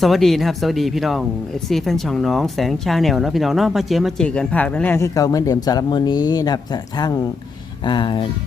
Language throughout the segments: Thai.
สวัสดีนะครับ สวัสดีพี่น้อง FC แฟนช่องน้องแสงชาแนลนะพี่น้องเนาะมาเจอมาเจอกันภาคแรกที่เก่าเหมือนเดิมสำหรับมือนี้นะครับทั้ง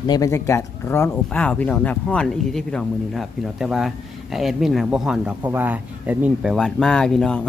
ในบรรยากาศร้อนอบอ้าวพี่น้องนะครับฮ้อนอีหลีได้พี่น้องมือนี้นะครับพี่น้องแต่ว่าแอดมินนะบ่ฮ้อนดอกเพราะว่าแอดมินไปวัดมาพี่น้อง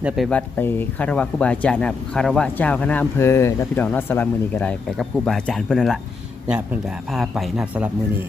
ได้ไปวัดไปคารวะครูบาอาจารย์นะครับคารวะเจ้าคณะอำเภอแล้วพี่น้องเนาะสำหรับมือนี้ก็ได้ไปกับครูบาอาจารย์เพิ่นนั่นล่ะนะครับเพิ่นก็พาไปนะครับสำหรับมือนี้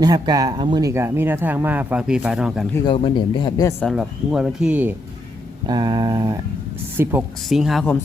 นะครับกะเอามือนี่กะมีแนวทางมาฝากพี่ฝากน้องกันคือเราเหมือนเดิมได้ครับเด้อสำหรับงวดวันที่16 สิงหาคม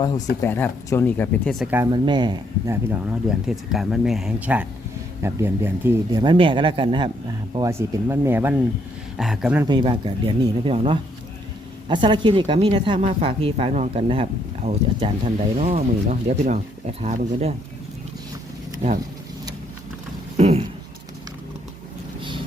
2568 ครับ ช่วงนี้ก็เป็นเทศกาลวันแม่นะพี่น้องเนาะเดือนเทศกาลวันแม่แห่งชาตินะเดือนเดือนที่เดือนวันแม่ก็แล้วกันนะครับเพราะว่าสิเป็นวันแม่วันกำนันพยาบาลกับเดือนนี้นะพี่น้องเนาะอาสารบคลิปนี่ก็มีแนวทางมาฝากพี่ฝากน้องกันนะครับ เอาอาจารย์ท่านใดเนาะมือเนาะเดี๋ยวพี่น้องไปหาเบิ่งกันเด้อนะครับ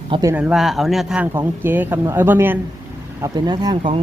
เอาเป็นอันว่าเอาแนวทางของเจ๊คำนวณเอ้ยบ่แมนเอาเป็นแนวทางของ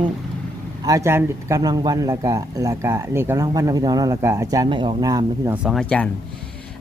อาจารย์กำลังวันล้วก็แล้วก็เลขกำลังวันนะพี่น้องเนาะก็อาจารย์ไม่ออกนามนะพี่น้องสองอาจารย์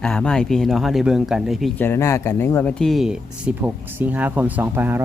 อ่ามาให้พี่น้องเฮาได้เบิ่งกันได้พิจารณากันในวันที่ 16 สิงหาคม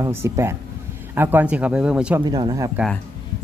2568เอาก่อนสิเขาไปเบิ่งมาชมพี่น้องนะครับกา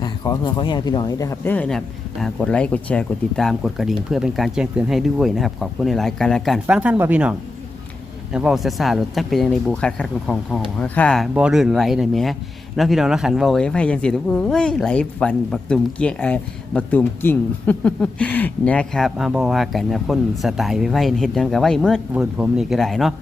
อ่าขอเพื่อขอแห้งพี่น้องด้วยนะครับเด้อนะครับกดไลค์กดแชร์กดติดตามกดกระดิ่ง เพื่อเป็นการแจ้งเตือนให้ด้วยนะครับขอบคุณในหลายการละกันฟังท่านบ่พี่น้อง แล้วเว้าซะซาๆรถจักเป็นยังในบูคัดคัดของของของของค่าบ่เดินไหลน่ะแหมแล้วพี่น้องเราขันเว้าไว้ไผจังซี่เอ้ยไหลฟันบักตุ่มเกี้ยงเอ่อบักตุ่มกิ่งนะครับเอาบ่ว่ากันนะคนสไตล์ไว้ๆเฮ็ดหยังก็ไว้เมิดเวินผมนี่ก็ได้เนาะ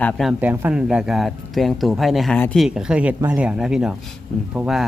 อาบน้ำแปรงฟันแล้วก็แปรงตู้ภายในหาที่ก็เคยเฮ็ดมาแล้วนะพี่น้องเพราะว่า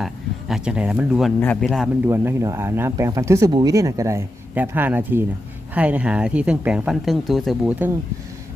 อาจังไดล่ะมันด่วนนะครับเวลามันด่วนนะพี่น้องอาบน้ำแปรงฟันทุกสบู่วิธีน่ะก็ได้แค่5นาทีนะภายในหาที่ทั้งแปรงฟันทั้งตู้สบู่ทั้ง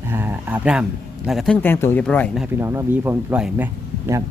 อาอาบน้ำ แล้วก็ทึ่งแต่งตัวเรียบร้อยนะครับพี่น้องเนาะวีผมปล่อยไหมนะครับ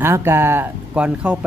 เอากาก่อนเข้าไป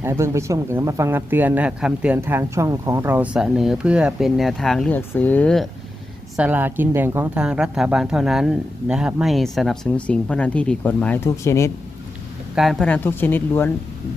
เอ่อเบิ่งไปชมกันมาฟังคำเตือนนะครับคำเตือนทางช่องของเราเสนอเพื่อเป็นแนวทางเลือกซื้อสลากินแดงของทางรัฐบาลเท่านั้นนะครับไม่สนับสนุนสิ่งพนันที่ผิดกฎหมายทุกชนิด การพนันทุกชนิดล้วน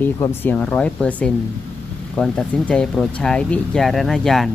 มีความเสี่ยงร้อยเปอร์เซนต์ก่อนตัดสินใจโปรดใช้วิจารณญาณ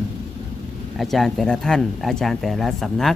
อาจารย์แต่ละท่าน อาจารย์แต่ละสำนัก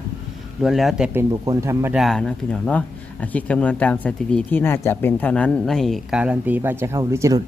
ล้วนแล้วแต่เป็นบุคคลธรรมดานะพี่น้องเนาะะคิดคำนวณตามสถิติที่น่าจะเป็นเท่านั้นไม่การันตีว่าจะเข้าหรือจะหลุด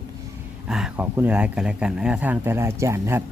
อขอบคุณหลายกันแล้วกันนะทางแต่ละอาจารย์นะครับ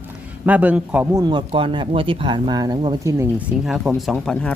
มาเบิ่งข้อมูลงวดก่อนนะครับงวดที่ผ่านมานะงวดวันที่ 1 สิงหาคม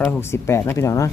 2568 นะพี่น้องเนาะ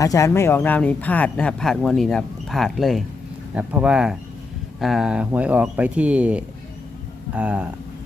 อาจารย์ไม่ออกนามนี้พลาดนะครับพลาดงวดนี้นะพลาดเลยนะเพราะว่าอ่าหวยออกไปที่อ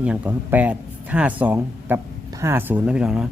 อย่างก่อน8 5 2 กับ 50 นะพี่น้องเนาะ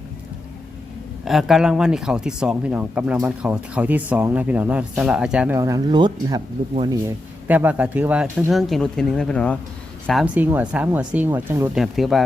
กำลังวันนี่เขาที่สองพี่น้องกำลังวันเขาเขาที่สองนะพี่น้องเนาะสำหรับอาจารย์ไม่ออกนามรุดนะครับรุดงวดนี้แต่ว่าก็ถือว่าเพิ่งๆจังรุดทีหนึงนะพี่น้องเนาะสามสี่งวดสามงวดสี่งวดจังรุดเนี่ยถือว่า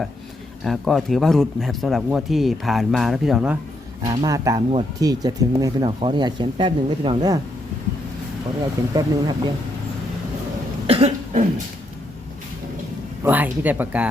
ก็ถือว่ารุดนะครับสำหรับงวดที่ผ่านมานะพี่น้องเนาะมาตามงวดที่จะถึงในพี่น้องขออนุญาตเขียนแป๊บหนึ่งนะพี่น้องเด้อขออนุญาตเขียนแป๊บหนึ่งครับเดี๋ยววายพี่แต่ปากกา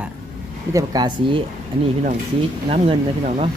พี่แต่ปากกาสีอันนี้พี่น้องสีน้ำเงินนะพี่น้องเนาะ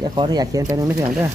เดี๋ยวขออนุญาตเขียนแป๊บนึงนะพี่น้องเด้อ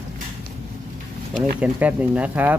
ขออนุญาตเขียนแป๊บหนึ่งนะครับ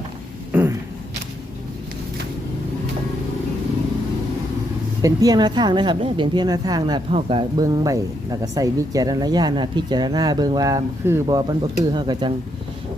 เป็นเพียงแนวทางนะครับเด้อเป็นเพียงแนวทางนะเฮาก็เบิ่งใบแล้วก็ใส่วิจารณญาณนะพิจารณาเบิ่งว่าคือบ่มันบ่คือเฮาก็จัง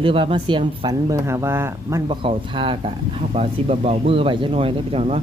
หรือว่ามาเสียงฝันเบิ่งหาว่ามันบ่เข้าท่ากะเฮาก็สิเบาๆมือไว้จักหน่อยเด้อพี่น้องเนาะ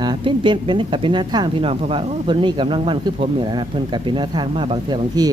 อ่าเป็นเป็นเป็นก็เป็นแนวทางพี่น้องเพราะว่าโอ้เพิ่นนี่กำลังมันคือผมนี่แหละนะเพิ่นก็เป็นแนวทางมาบางเทื่อบางที่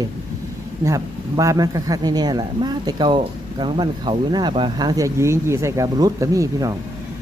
นะครับบ้านมันคักๆแน่ๆล่ะมาแต่เก่ากลางบ้านเขาอยู่หน้าบ่หางเที่ยยิงยีใส่กับรุดก็มีพี่น้อง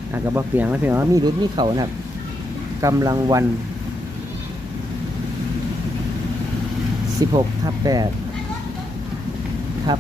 อ่าก็บ่เปียงนะพี่น้องมีรุดมีเขานะครับกำลังวัน 16ทับ8ทับ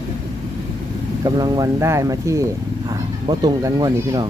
68กำลังวันได้มาที่อ่าบ่ตรงกันงวดนี้พี่น้อง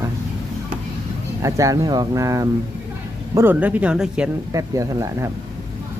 อะอาจารย์ไม่ออกนามบรุนได้พี่น้องได้เขียนแป๊บเดียวเท่านั้นละนะครับ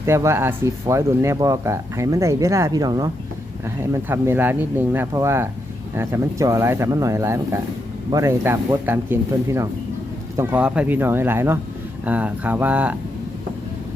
แต่ว่าอาจสีฝอยดุนแน่บอกอะให้มันได้เวลาพี่น้องเนาะให้มันทำเวลานิดนึงนะ เพราะว่าอาถ้ามันจ่อหลายถ้ามันหน่อยหลายมันก็บ่ได้ตามกฎตามเกณฑ์เพิ่นพี่น้อง ต้องขออภัยพี่น้องหลายเนาะอ่าข่าวว่า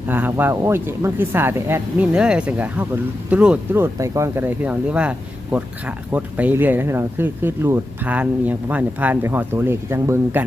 อ่าหากว่าโอ้ยมันคือศาสตร์แต่แอดมินเอ้ยจังก็เฮาก็ตรูดตรูดไปก่อนก็ได้พี่น้องหรือว่ากดขะกดไปเรื่อยนะพี่น้องคือคือรูดผ่านอย่างประมาณนี้ผ่านไปฮอดตัวเลขจังเบิงกัน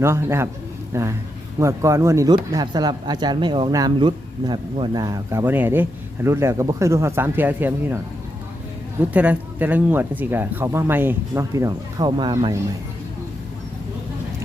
เนาะนะครับอ่า งวดก่อนงวดนี้รุดนะครับสำหรับอาจารย์ไม่ออกนามรุดนะครับงวดหน้าก็บ่แน่เด้รุดแล้วก็บ่เคยดูฮอด3เทื่อเทื่อพี่น้องรุดแต่ละแต่ละงวดจังซี่ก็เข้ามาใหม่เนาะพี่น้องเข้ามาใหม่ใหม่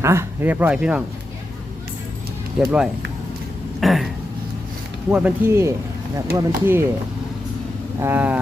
อะเรียบร้อยพี่น้อง เรียบร้อยงวดวันที่นะงวดวันที่อ่า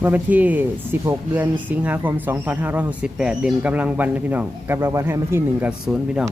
งวดวันที่ 16 เดือนสิงหาคม 2568 เด่นกำลังวันนะพี่น้องกำลังวันให้มาที่ 1 กับ 0 พี่น้อง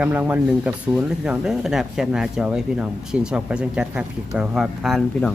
กำลังวัน 1 กับ0นะพี่น้องเด้อนะครับแชทหน้าจอไว้พี่น้องชื่นชอบก็จังจัดครับผิดกับพอดพันพี่น้อง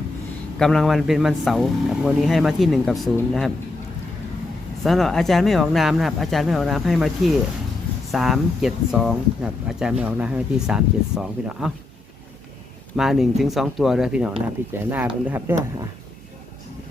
กำลังวันเป็นวันเสาร์ครับวันนี้ให้มาที่ 1 กับ 0 นะครับสำหรับอาจารย์ไม่ออกนามนะครับ อาจารย์ไม่ออกนามให้มาที่สามเจ็ดสองนะครับอาจารย์ไม่ออกน้าให้ไว้ที่สามเจ็ดสองพี่น้องเอ้ามาหนึ่งถึงสองตัวเลยพี่น้องนะพี่เจ๋หน้าเบิ่งนะครับเด้อ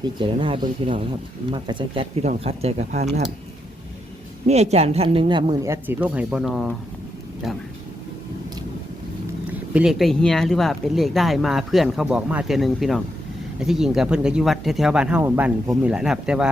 พี่เจ๋หน้าเบิ่งพี่น้องนะครับมากระจังแก๊พี่น้องคัดใจกับพานนะครับนี่อาจารย์ท่านหนึ่งนะครับมือนี้แอดสิโลกไหบนอครับเป็นเลขได้เฮียหรือว่าเป็นเลขได้มาเพื่อนเขาบอกมาเท่อหนึ่งพี่น้องแต่ที่จริงกับเพื่อนก็อยู่วัดแถวบ้านเฮาบ้านผมนี่แหละนะครับ แต่ว่า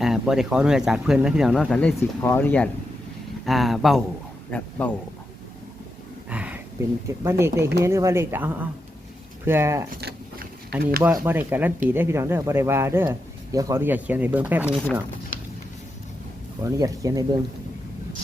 อ่าบ่ได้ขออนุญาตจากเพื่อนนะพี่น้องเนากเลยสิขออนุญาตอ่าเบาแบบเบาอ่าเป็นบ้านเล็กได้เฮียหรือว่าเล็กเอาเอาเพื่อ อันนี้บ่บ่ได้การันตีได้พี่น้องเด้อบ่ได้ว่าเด้อเดี๋ยวขออนุญาตเขียนให้เบิ่งแป๊บนึงพี่น้องขออนุญาตเขียนให้เบิ่ง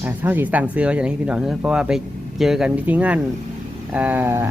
อ่าเท่าสิสั่งซื้อไว้จะไหนพี่น้องเด้อเพราะว่าไปเจอกันที่งานอ่า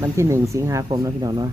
วันที่หนึ่งสิงหาคมนะพี่น้องเนาะ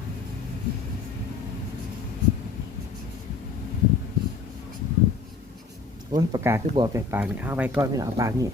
โอ้ยประกาศคือบอกแต่ปากนี่เอาไว้ก่อนพี่น้องเอาปากนี่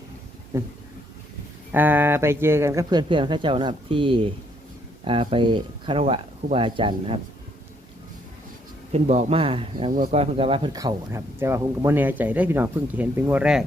อ่าไปเจอกันกับเพื่อนเพื่อนๆเข้าเจ้านะครับที่ ไปคารวะครูบาอาจารย์นะครับ เพิ่นบอกมาแล้วงวก้อนเพิ่นก็ว่าเพิ่นเข่าครับ แต่ว่าผมก็บ่แน่ใจได้พี่น้องเพิ่งจะเห็นเป็นงวดแรก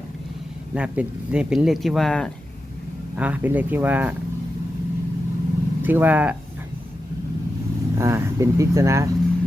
นะเป็นเป็นเลขที่ว่าอ่าเป็นเลขที่ว่า ถือว่าอ่าเป็นพิจารณา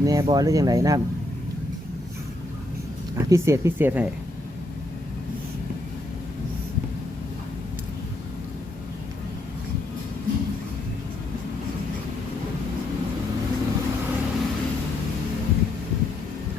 แน่บอลหรือยังไงนะครับพิเศษพิเศษให้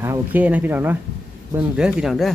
อ่าโอเคนะพี่น้องเนาะเบิ่งเด้อพี่น้องเด้อ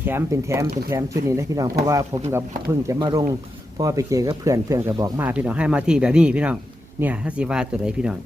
แถมเป็นแถมเป็นแถมชุดนี้นะพี่น้องเพราะว่าผมกับเพิ่งจะมาลงเพราะว่าไปเจอกับเพื่อนเพื่อนก็บอกมาพี่น้องให้มาที่แบบนี้พี่น้องเนี่ยถ้าสีว่าตัวไหนพี่น้อง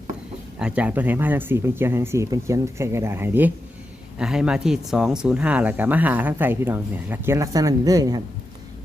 อาจารย์เป็นให้มาทั้งสี่เป็นเขียนทั้งสี่เป็นเขียนใส่กระดาษให้ดิให้มาที่สองศูนย์ห้าแล้วก็มาหาทั้งไทยพี่น้องเนี่ยหลักเขียนลักษณะนี้เลยนะครับ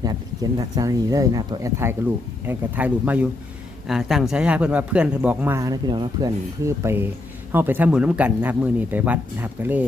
เนี่ยเขียนลักษณะนี้เลยนะตัวแอดไทยกับลูกแอดกับไทยลูกมาอยู่อ่าตั้งฉายาเพื่อนว่าเพื่อนเธอบอกมานะพี่น้องเพื่อนเพื่อไป เฮาไปทำบุญน้ำกันนะครับมือนี้ไปวัดนะครับก็เลย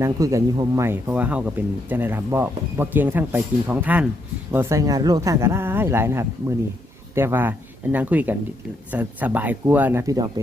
นั่งคุยกันยูโฮมใหม่เพราะว่าเฮาก็เป็นจังได๋ล่ะบ่บ่เกียงทั้งไปกินของท่านบ่ใส่งานโลกท่านก็หลายหลายนะครับมือนี้แต่ว่านั่งคุยกันสสบายกว่านะพี่น้องไป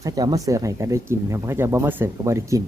เขาจะเอามาเสิร์ฟให้ก็ได้กินนะครับเขาจะบ่มาเสิร์ฟก็บ่ได้กิน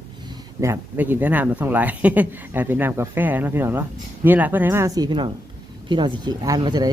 นะครับได้กินแต่น้ำเนาทั้งหลายอ่เป็นน้ำกาแฟนะพี่น้องเนาะนี่แหละเพิ่นให้มาสี่พี่น้องพี่น้องสิอ่านว่าจะได้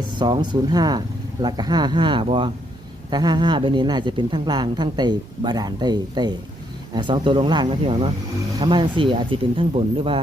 205หลักก็55บ่ ถ้าห้าห้าเบนนี้น่าจะเป็นทั้งล่างทั้งเตะบาดาลเตะเตะสองตัวลงล่างนะพี่น้องเนาะถ้ามาจังสี่อาจจะเป็นทั้งบนหรือว่า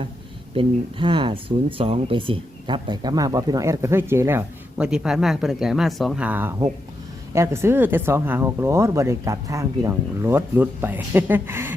เป็นห้าศูนย์สองไปสิกลับไปกลับมาบอกพี่น้องแอดก็เคยเจอแล้ววันที่ผ่านมาเพิ่นแก่มาสองหาหกแอดก็ซื้อแต่สองหาหกรถบริกลับทางพี่น้องรถลุดไป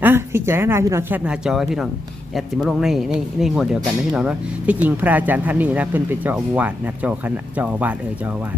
อะพี่แจ้งหน้าพี่น้องแคปหน้าจอไว้พี่น้องแอดจะมาลงในในในงวเดียวกันนะพี่น้องเนาะที่จริงพระอาจารย์ท่านนี้นะเป็นเป็นเจ้าอาวาสนะเจ้าคณะเจ้าอาวาสเออเจ้าอาวาส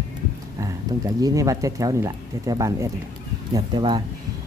อ่าต้องการยืนในวัดแถวๆนี่แหละแถวๆบ้านแอดเนี่ยแต่ว่า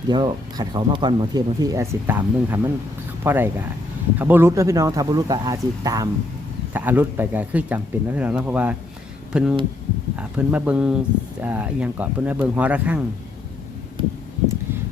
เดี๋ยวขัดเขามาก่อนบางทีบางทีแอดสิตามเบิ่งค่ะมันเพราะใดกะถ้าบรุษแล้วพี่น้องถ้าบรุษก็อาจสิตามถ้าอารุษไปก็คือจำเป็นแล้วพี่น้องเนาะเพราะว่าเพิ่นเพิ่นมาเบิ่งอ่าอหยังก่อนเพิ่นมาเบิ่งหอระฆัง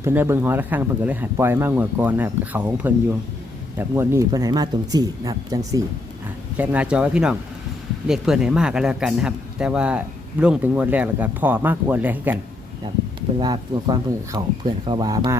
เพิ่นได้เบิ่งหอระฆังเพิ่นก็เลยหายปล่อยมางวดก่อนนะครับเขาของเพิ่นอยู่แบบงวดนี้เพิ่นให้มาตรงสี่นะครับจังสี่แคปหน้าจอไว้พี่น้องเลขเพื่อนให้มากกันแล้วกันนะครับ แต่ว่า ลงเป็นงวดแรกแล้วก็พอมากกว่าแรกกันนะครับเพื่อนว่าตัวก้อนเพื่อนเขาเพื่อนเขาว่ามา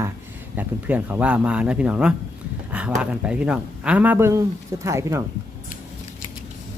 แต่เพื่อนเพื่อนเขาว่ามานะพี่น้องเนาะะว่ากันไปพี่น้องอะมาเบิ้งสุดท้ายพี่น้อง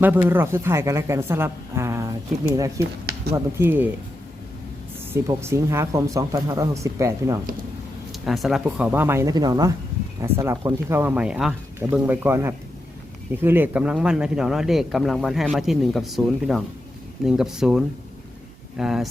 มาเบิ้งรอบสุดท้ายกันแล้วกันสำหรับอ่าคลิปนี้นะคลิปวันที่ 16 สิงหาคม 2568 พี่น้องอ่าสำหรับภูเขาบ้าใหม่นะพี่น้องเนาะอะสำหรับคนที่เข้ามาใหม่อะกระเบิ้งไปก่อนครับ นี่คือเลขกำลังวันนะพี่น้องเนาะเลขกำลังวันให้มาที่หนึ่งกับศูนย์พี่น้องหนึ่งกับศูนย์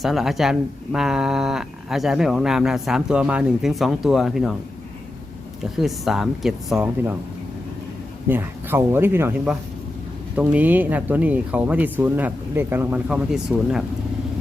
สำหรับอาจารย์มาอาจารย์ไม่ออกนามนะสามตัวมาหนึ่งถึงสองตัวพี่น้อง ก็คือสามเจ็ดสองพี่น้อง เนี่ยเข่าที่พี่น้องเห็นปะตรงนี้นะครับตัวนี้เข่ามาที่ศูนย์นะครับเลขกำลังมันเข้ามาที่ศูนย์นะครับ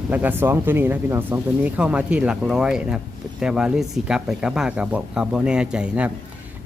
แล้วก็สองตัวนี้นะพี่น้องสองตัวนี้เข้ามาที่หลักร้อยนะครับ แต่ว่าลือสีกับไปกับมากับบอกกับบแน่ใจนะครับ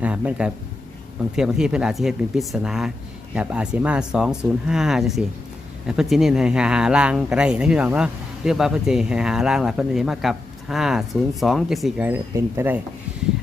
อ่ามันกับบางเทียบางที่เพื่อนอาจจะเฮ็ดเป็นปริศนาแบบอาจจะมาสองศูนย์ห้าจังสิอ่เพื่อนจีนนให้หาหาล่างก็ได้นะพี่น้องเนาะ รียกว่าเพื่อนจะให้หาล่างหล่ะเพื่อนจะมากับห้าศูนย์สองจังสิก็เป็นไปได้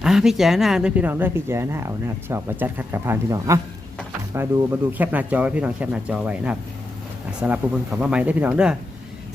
อ่าพี่แจ๋หน้าด้วยพี่น้องด้วยพี่แจ๋หน้าเอานะครับชอบประจัดคัดกับพานพี่น้องอะมาดูมาดูแคปหน้าจอไว้พี่น้องแคปหน้าจอไว้นะครับอ่าสำหรับผู้เพิ่งเข้ามาใหม่ได้พี่น้องเด้อ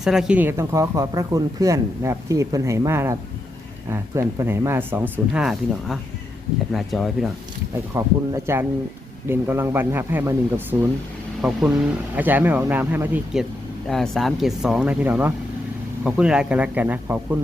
สารคลินิกก็ต้องขอขอบพระคุณเพื่อนนะครับที่เพื่อนไหมานะครับอ่าเพื่อนเพื่อนไหมา205พี่น้องอะแคปหน้าจอไว้พี่น้องแล้วก็ขอบคุณอาจารย์เด่นกำลังบันครับให้มา1กับ0ขอบคุณอาจารย์ไม่ออกนามให้มาที่เกียรติสามเกียรติสองนะพี่น้องเนาะ ขอบคุณหลายกันแล้วกันนะขอบคุณ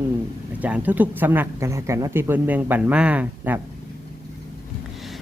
อาจารย์ทุกๆสำนักกันแล้วกันนะที่เพิ่นเบียงบันมานะครับ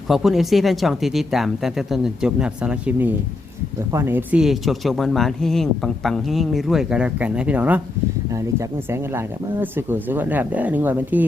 ขอบคุณ FC แฟนช่องที่ติดตามตั้งแต่ต้นจนจบนะครับสำหรับคลิปนี้โดยเฉพาะในเอฟซีโชคโชคมันมันๆให้งปังปังๆให้เฮงรวยกันแล้วกันนะพี่น้องเนาะได้จับเงินแสนเงินล้านกับเมื่อสุขุสุขนะครับเด้อหนึ่งวันที่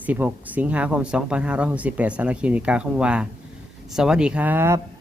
16 สิงหาคม 2568สารบคลินิกาคำว่า สวัสดีครับ